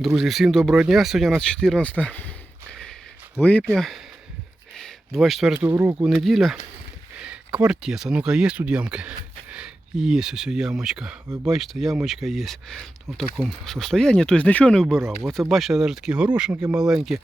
Друзі, всім доброго дня. Сьогодні у нас 14 липня 24 року, неділя. Квартета. Ну-ка, є тут ямки? Є ось ямочка. Ви бачите, ямочка є в такому состоянні. Тобто нічого не вбирав. Оце бачите, навіть такі горошинки маленькі.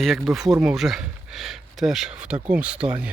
Якби форма вже теж в такому стані.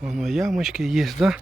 Воно ямочки є, да?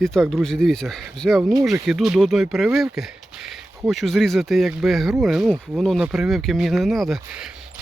І так, друзі, дивіться, взяв ножик, іду до одної прививки. Хочу зрізати якби грони, ну воно на прививки мені не треба.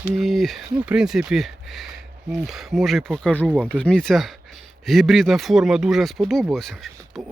І, ну, в принципі, може і покажу вам. Тобто мені ця гібридна форма дуже сподобалася. Що тут?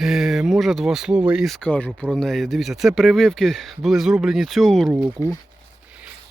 Е, може два слова і скажу про неї. Дивіться, це прививки були зроблені цього року.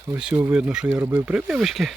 Ось видно, що я робив прививочки.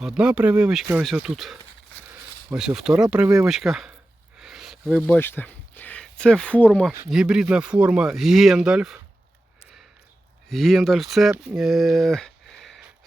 Одна прививочка, ось тут. Ось втора прививочка. Ви бачите. Це форма, гібридна форма Гендальф. Гендальф це е,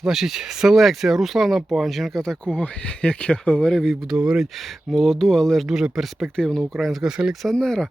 значить, селекція Руслана Панченка, такого, як я говорив, і буду говорити, молодого, але ж дуже перспективного українського селекціонера.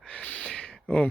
О.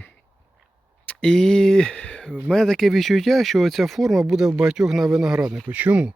І в мене таке відчуття, що ця форма буде в багатьох на винограднику. Чому?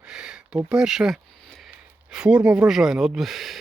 По-перше, Форма врожайна. От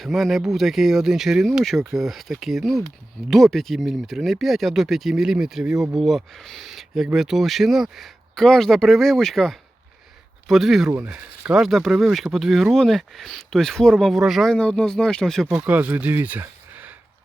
в мене був такий один черіночок, е, такий, ну, до 5 мм, не 5, а до 5 мм його була якби толщина. Кожна прививочка по 2 грони. Кожна прививочка по 2 грони. Тобто форма врожайна однозначно, все показую, дивіться.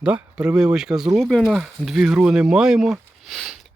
Да? Прививочка зроблена, 2 грони маємо.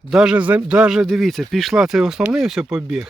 Даже дивіться, пішла цей основний все побіг,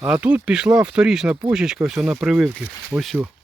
а тут пішла вторічна почечка все на прививки. Ось. о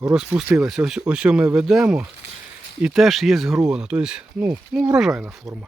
розпустилася. Ось, ось ми ведемо. І теж є грона. Тобто, ну, ну врожайна форма.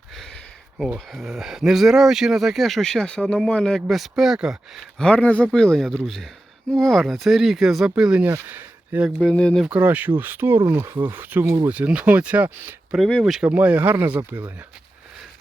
О, е, невзираючи на таке, що зараз аномальна як безпека, гарне запилення, друзі. Ну гарне. Цей рік запилення якби не, не в кращу сторону в цьому році. Ну ця прививочка має гарне запилення.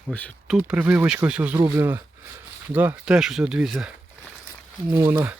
Ось тут прививочка ось зроблена. Да? Теж ось дивіться. Ну, вона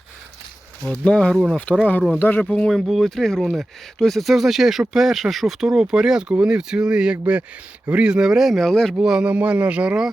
Одна грона, втора грона, навіть, по-моєму, було і три грони. Тобто це означає, що перша, що второго порядку, вони вцвіли якби в різне время, але ж була аномальна жара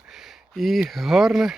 і гарне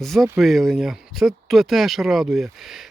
запилення. Це теж радує.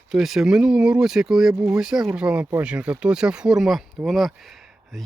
Тобто в минулому році, коли я був в гостях Руслана Панченка, то ця форма вона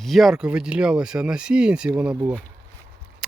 ярко виділялася на сіянці, вона була.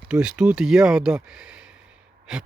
Тобто тут ягода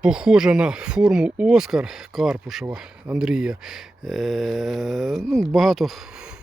похожа на форму Оскар Карпушева Андрія. Е, ну, багато,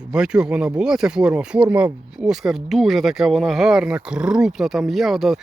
багатьох вона була ця форма. Форма Оскар дуже така вона гарна, крупна, там ягода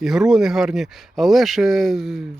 і грони гарні, але ж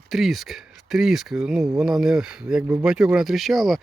тріск. Тріск, ну вона не якби в багатьох вона тріщала.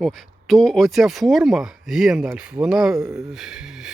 О, то оця форма Гендальф, вона е,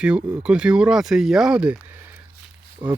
фі- конфігурація ягоди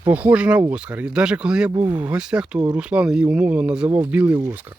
похожа на Оскар. І навіть коли я був в гостях, то Руслан її умовно називав білий Оскар.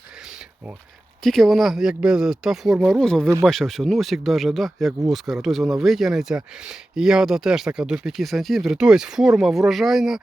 О. Тільки вона, якби та форма розова, ви бачите, все, носик даже, да, як в Оскара, тобто вона витягнеться. І ягода теж така до 5 см. Тобто форма врожайна,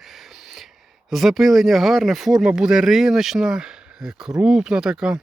запилення гарне, форма буде риночна, е, крупна така,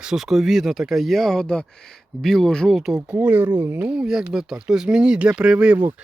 сосковідна така ягода, біло-жовтого кольору. Ну, як так. Тобто мені для прививок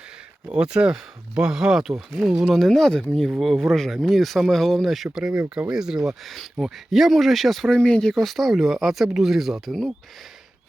оце багато. Ну, воно не треба мені врожай. Мені саме головне, що прививка визріла. О, я може зараз фрагментик оставлю, а це буду зрізати. Ну,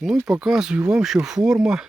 ну і показую вам, що форма.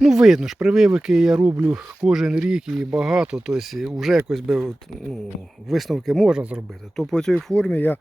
Ну, видно ж, прививки я роблю кожен рік і багато, тобто вже якось би, ну, висновки можна зробити. То по цій формі я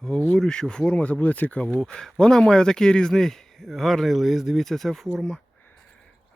говорю, що форма це буде цікаво. Вона має такий різний гарний лист, дивіться, ця форма.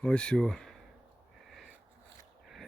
Ось о.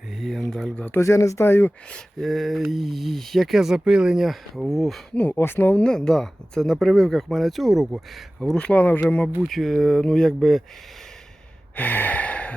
Гендаль, да. Тобто я не знаю, е, яке запилення, в- ну, основне, да, це на прививках в мене цього року, в Руслана вже, мабуть, е, ну, якби,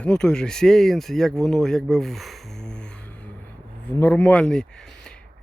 ну, той же сеянс, як воно якби в, в, нормальний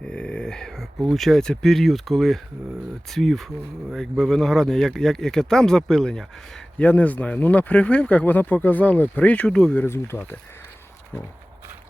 е, получається, період, коли е, цвів е, якби, виноградний, як, як, яке там запилення, я не знаю. Ну, на прививках вона показала причудові результати.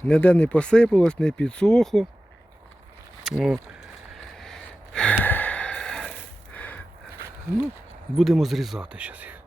Ніде не посипалось, не підсохло. О. Ну, будемо зрізати зараз їх.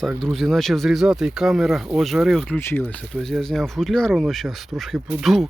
Так, друзі, почав зрізати і камера від жари відключилася. Тобто я зняв футляр, воно зараз трошки подув.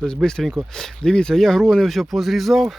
Тобто бистренько. Дивіться, я грони все позрізав.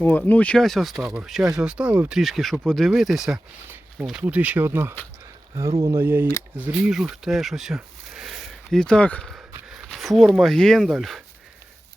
О, ну, часть оставив. Часть оставив трішки, щоб подивитися. О, тут іще одна грона, я її зріжу теж ось. І так, форма Гендальф.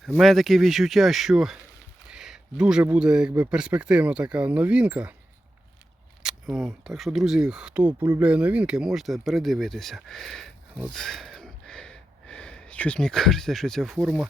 У мене таке відчуття, що дуже буде якби, перспективна така новинка. О, так що, друзі, хто полюбляє новинки, можете передивитися. От. Щось мені кажеться, що ця форма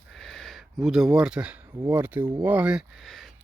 буде варта, варти уваги.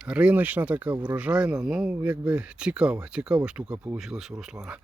Риночна така, врожайна. Ну, якби цікава, цікава штука вийшла у Руслана.